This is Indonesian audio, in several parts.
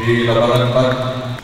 di lapangan 4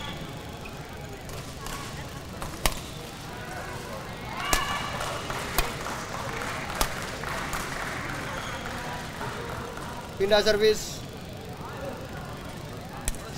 pindah servis.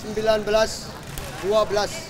19 12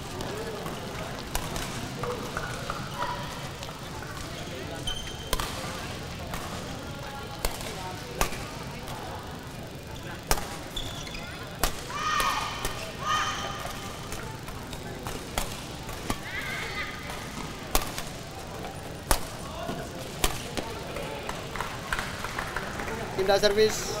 pindah servis.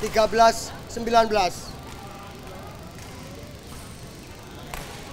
13 19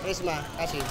Risma kasih.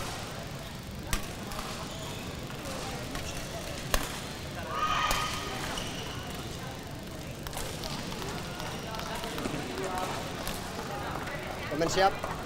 Pemain siap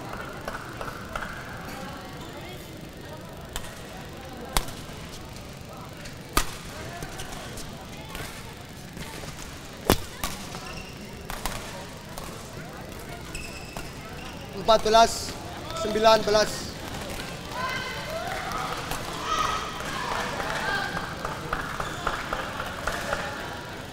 empat belas sembilan belas.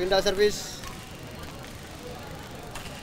Pindah servis.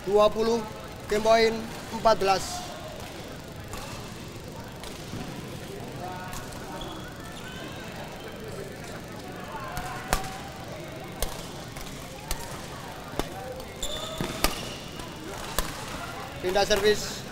20 game point 14 pindah servis.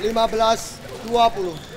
15 20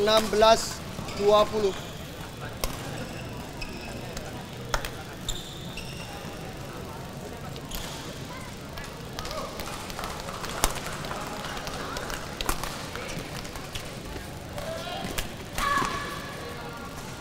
16 20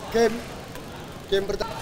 game game pertama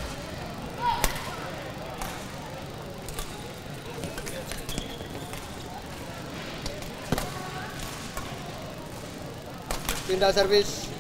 pindah servis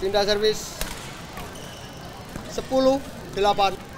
7 pindah servis 10 8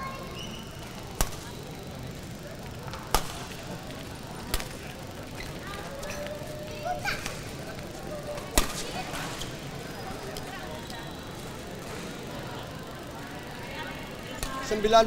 19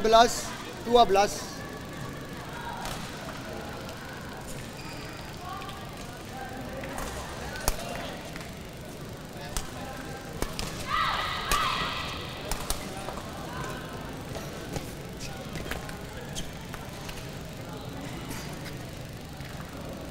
12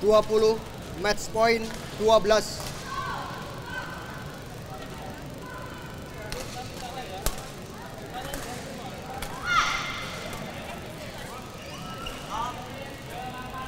20 match point 12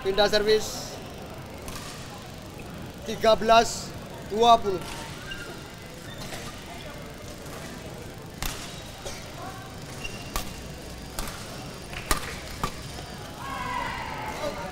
pindah servis. 13 20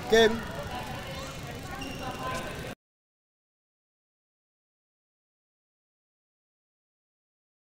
game